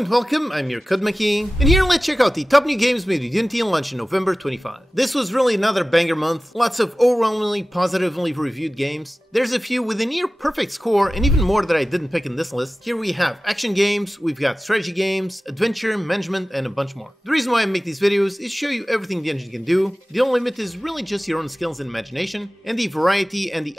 and welcome, I'm your Code Monkey, and here let's check out the top new games made with Unity and launched in November 25. This was really another banger month, lots of overwhelmingly positively reviewed games. There's a few with a near perfect score and even more that I didn't pick in this list. Here we have action games, we've got strategy games, adventure, management, and a bunch more. The reason why I make these videos is to show you everything the engine can do, the only limit is really just your own skills and imagination, and the variety and the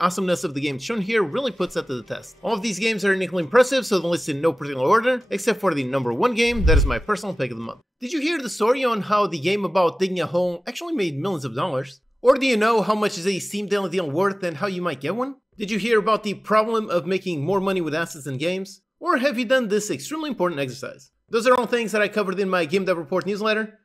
awesomeness of the games shown here really puts that to the test. All of these games are uniquely impressive, so they're listed in no particular order, except for the number one game, that is my personal pick of the month. Did you hear the story on how the game about digging a hole actually made millions of dollars? Or do you know how much is a Steam Daily Deal worth and how you might get one? Did you hear about the problem of making more money with assets in games? Or have you done this extremely important exercise? Those are all things that I covered in my Game Dev Report newsletter.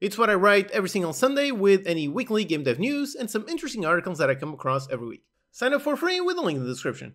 It's what I write every single Sunday with any weekly game dev news and some interesting articles that I come across every week. Sign up for free with a link in the description.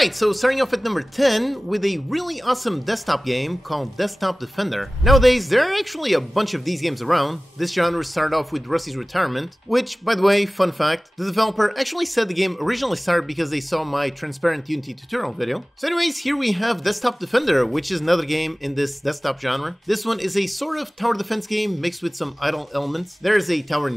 Alright, so starting off at number 10 with a really awesome desktop game called Desktop Defender. Nowadays, there are actually a bunch of these games around. This genre started off with Rusty's Retirement, which, by the way, fun fact, the developer actually said the game originally started because they saw my transparent Unity tutorial video. So anyways, here we have Desktop Defender, which is another game in this desktop genre. This one is a sort of tower defense game mixed with some idle elements. There is a tower in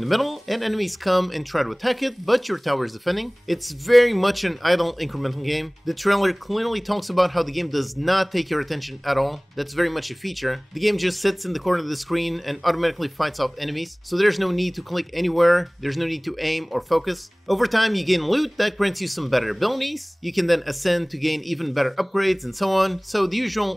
the middle, and enemies come and try to attack it, but your tower is defending. It's very much an idle incremental game. The trailer clearly talks about how the game does not take your attention at all. That's very much a feature. The game just sits in the corner of the screen and automatically fights off enemies, so there's no need to click anywhere, there's no need to aim or focus. Over time, you gain loot that grants you some better abilities. You can then ascend to gain even better upgrades and so on. So the usual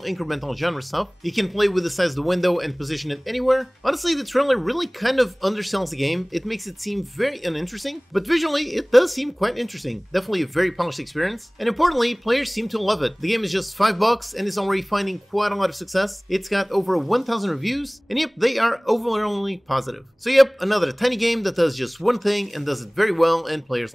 incremental genre stuff. You can play with the size of the window and position it anywhere. Honestly, the trailer really kind of undersells the game. It makes it seem very uninteresting, but visually it does seem quite interesting. Definitely a very polished experience. And importantly, players seem to love it. The game is just 5 bucks and is already finding quite a lot of success. It's got over 1000 reviews and yep, they are overwhelmingly positive. So yep, another tiny game that does just one thing and does it very well and players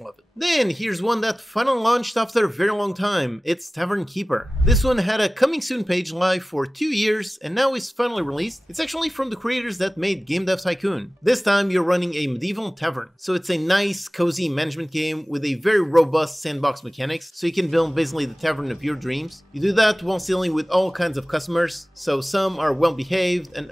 love it. Then here's one that finally launched after a very long time, it's Tavern Keeper. This one had a coming soon page live for two years and now is finally released. It's actually from the creators that made Game Dev Tycoon. This time you're running a medieval tavern, so it's a nice cozy management game with a very robust sandbox mechanics, so you can build basically the tavern of your dreams. You do that while dealing with all kinds of customers, so some are well behaved and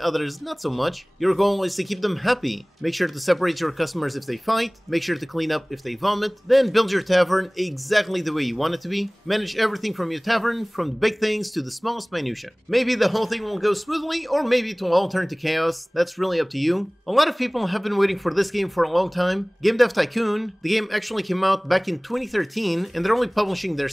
others not so much. Your goal is to keep them happy. Make sure to separate your customers if they fight, make sure to clean up if they vomit, then build your tavern exactly the way you want it to be. Manage everything from your tavern, from the big things to the smallest minutia. Maybe the whole thing will go smoothly, or maybe it will all turn to chaos, that's really up to you. A lot of people have been waiting for this game for a long time. Game Dev Tycoon, the game actually came out back in 2013, and they're only publishing their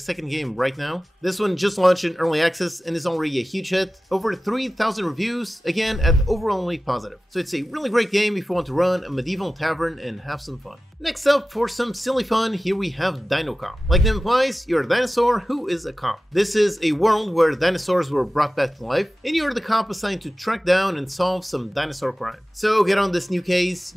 second game right now. This one just launched in early access and is already a huge hit. Over 3,000 reviews, again at overwhelmingly positive. So it's a really great game if you want to run a medieval tavern and have some fun. Next up, for some silly fun, here we have Dinocop. Like the name implies, you're a dinosaur who is a cop. This is a world where dinosaurs were brought back to life, and you're the cop assigned to track down and solve some dinosaur crime. So get on this new case,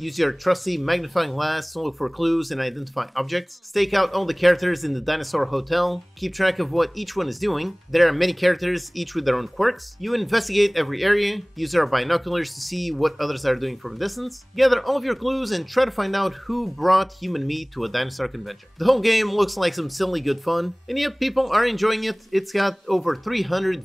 use your trusty magnifying glass to look for clues and identify objects, stake out all the characters in the dinosaur hotel, keep track of what each one is doing. There are many characters, each with their own quirks. You investigate every area, use your binoculars to see what others are doing from a distance, gather all of your clues and try to find out who brought brought human meat to a dinosaur convention. The whole game looks like some silly good fun, and yet people are enjoying it. It's got over 300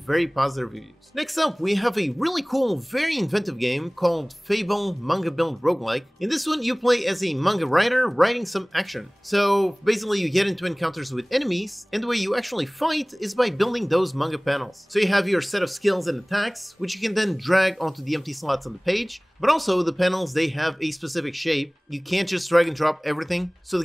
very positive reviews. Next up, we have a really cool, very inventive game called Fable Manga Build Roguelike. In this one, you play as a manga writer writing some action. So basically, you get into encounters with enemies, and the way you actually fight is by building those manga panels. So you have your set of skills and attacks, which you can then drag onto the empty slots on the page, but also the panels, they have a specific shape. You can't just drag and drop everything, so the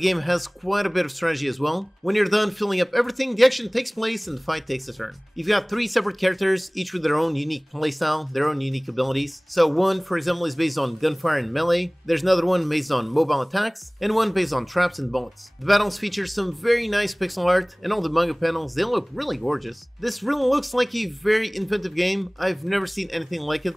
game has quite a bit of strategy as well. When you're done filling up everything, the action takes place and the fight takes a turn. You've got three separate characters, each with their own unique playstyle, their own unique abilities. So one, for example, is based on gunfire and melee, there's another one based on mobile attacks, and one based on traps and bullets. The battles feature some very nice pixel art, and all the manga panels, they look really gorgeous. This really looks like a very inventive game, I've never seen anything like it.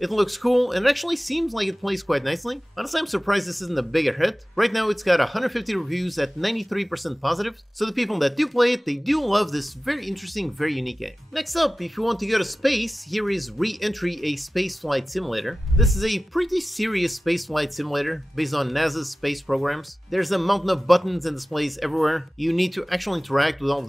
It looks cool, and it actually seems seems like it plays quite nicely. Honestly, I'm surprised this isn't a bigger hit. Right now, it's got 150 reviews at 93% positive, so the people that do play it, they do love this very interesting, very unique game. Next up, if you want to go to space, here is Re-Entry, a space flight simulator. This is a pretty serious space flight simulator based on NASA's space programs. There's a mountain of buttons and displays everywhere. You need to actually interact with all of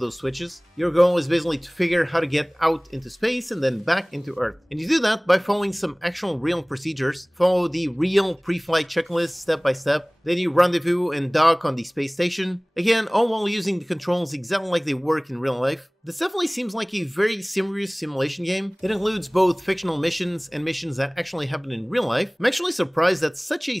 those switches. Your goal is basically to figure how to get out into space and then back into Earth. And you do that by following some actual real procedures. Follow the real pre-flight checklist step by step then you rendezvous and dock on the space station. Again, all while using the controls exactly like they work in real life. This definitely seems like a very serious simulation game. It includes both fictional missions and missions that actually happen in real life. I'm actually surprised that such a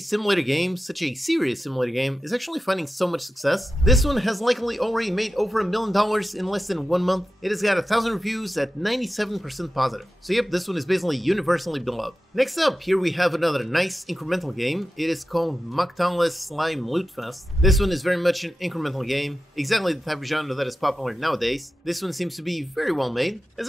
simulator game, such a serious simulator game, is actually finding so much success. This one has likely already made over a million dollars in less than one month. It has got a thousand reviews at 97% positive. So yep, this one is basically universally beloved. Next up, here we have another nice incremental game. It is called Maktala's Slime Lootfest. This one is very much an incremental game, exactly the type of genre that is popular nowadays. This one seems to be very well made. As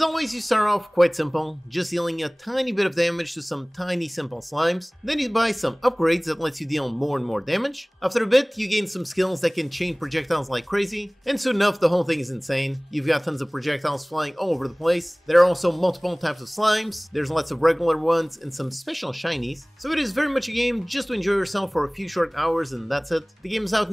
always, you start off quite simple, just dealing a tiny bit of damage to some tiny simple slimes. Then you buy some upgrades that lets you deal more and more damage. After a bit, you gain some skills that can chain projectiles like crazy, and soon enough the whole thing is insane. You've got tons of projectiles flying all over the place. There are also multiple types of slimes, there's lots of regular ones and some special shinies. So it is very much a game just to enjoy yourself for a few short hours and that's it. The game is out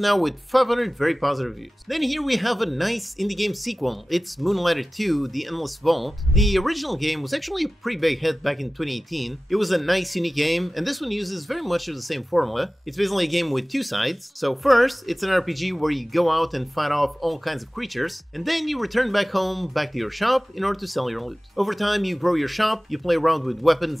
now with 500 very positive reviews. Then here we have a nice indie game sequel. It's Moonlighter 2, The Endless Vault. The original game was actually a pretty big hit back in 2018. It was a nice, unique game, and this one uses very much of the same formula. It's basically a game with two sides. So first, it's an RPG where you go out and fight off all kinds of creatures, and then you return back home, back to your shop, in order to sell your loot. Over time, you grow your shop, you play around with weapons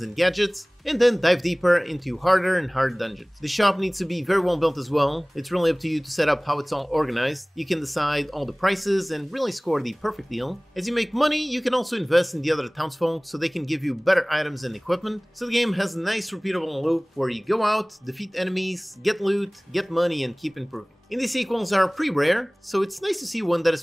and gadgets, and then dive deeper into harder and harder dungeons. The shop needs to be very well built as well. It's really up to you to set up how it's all organized. You can decide all the prices and really score the perfect deal. As you make money, you can also invest in the other townsfolk so they can give you better items and equipment. So the game has a nice repeatable loop where you go out, defeat enemies, get loot, get money, and keep improving. Indie sequels are pretty rare, so it's nice to see one that is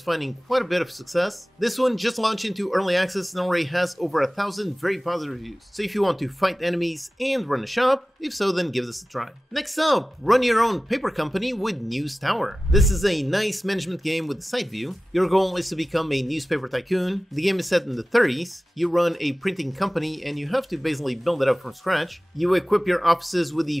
finding quite a bit of success. This one just launched into early access and already has over a thousand very positive reviews. So if you want to fight enemies and run a shop, if so then give this a try. Next up, run your own paper company with News Tower. This is a nice management game with a side view. Your goal is to become a newspaper tycoon. The game is set in the 30s. You run a printing company and you have to basically build it up from scratch. You equip your offices with the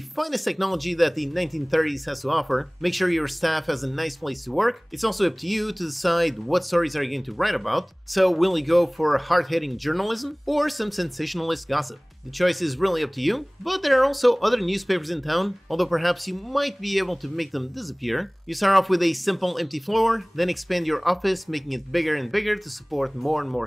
finest technology that the 1930s has to offer. Make sure your staff has a nice place to work. It's also up to you to decide what stories are you going to write about. So will you go for hard-hitting journalism or some sensationalist gossip? The choice is really up to you, but there are also other newspapers in town, although perhaps you might be able to make them disappear. You start off with a simple empty floor, then expand your office, making it bigger and bigger to support more and more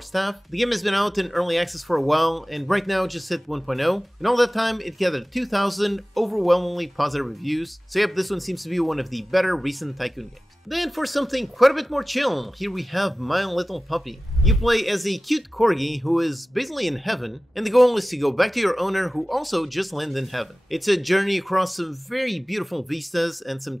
staff. The game has been out in early access for a while, and right now just hit 1.0. In all that time, it gathered 2,000 overwhelmingly positive reviews, so yep, this one seems to be one of the better recent Tycoon games. Then for something quite a bit more chill, here we have My Little Puppy. You play as a cute corgi who is basically in heaven, and the goal is to go back to your owner who also just landed in heaven. It's a journey across some very beautiful vistas and some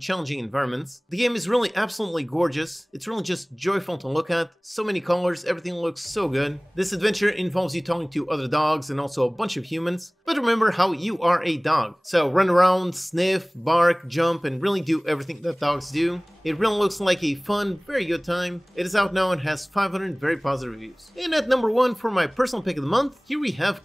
challenging environments. The game is really absolutely gorgeous, it's really just joyful to look at, so many colors, everything looks so good. This adventure involves you talking to other dogs and also a bunch of humans, but remember how you are a dog. So run around, sniff, bark, jump, and really do everything that dogs do. It really looks like a fun, very good time. It is out now and has 500 very positive reviews. And at number one for my personal pick of the month, here we have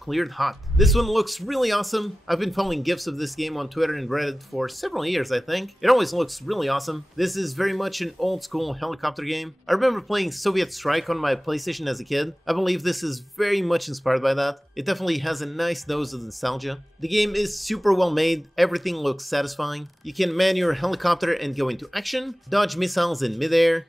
Cleared Hot. This one looks really awesome. I've been following gifs of this game on Twitter and Reddit for several years, I think. It always looks really awesome. This is very much an old school helicopter game. I remember playing Soviet Strike on my PlayStation as a kid. I believe this is very much inspired by that. It definitely has a nice dose of nostalgia. The game is super well made, everything looks satisfying. You can man your helicopter and go into action, dodge missiles in midair,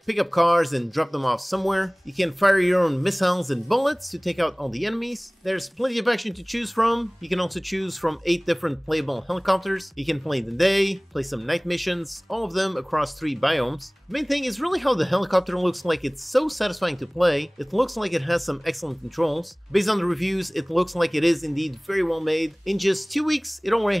pick up cars and drop them off somewhere. You can fire your own missiles and bullets to take out all the enemies. There's plenty of action to choose from. You can also choose from 8 different playable helicopters. You can play in the day, play some night missions, all of them across 3 biomes. The main thing is really how the helicopter looks like it's so satisfying to play. It looks like it has some excellent controls. Based on the reviews, it looks like it is indeed very well made. In just two weeks, it already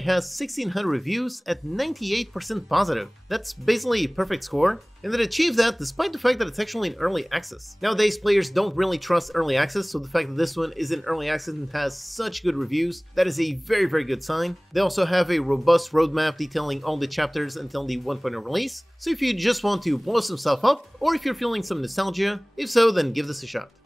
has 1600 reviews at 98% positive. That's basically a perfect score, and it achieved that despite the fact that it's actually in early access. Nowadays, players don't really trust early access, so the fact that this one is in early access and has such good reviews, that is a very, very good sign. They also have a robust roadmap detailing all the chapters until the 1.0 release, so if you just want to blow some stuff up, or if you're feeling some nostalgia, if so, then give this a shot.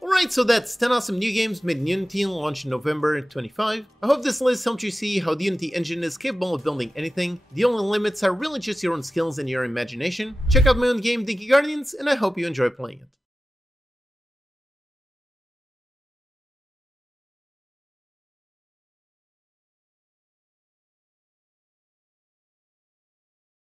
Alright, so that's 10 awesome new games made in Unity and launched in November 25. I hope this list helped you see how the Unity engine is capable of building anything. The only limits are really just your own skills and your imagination. Check out my own game Dinky Guardians, and I hope you enjoy playing it.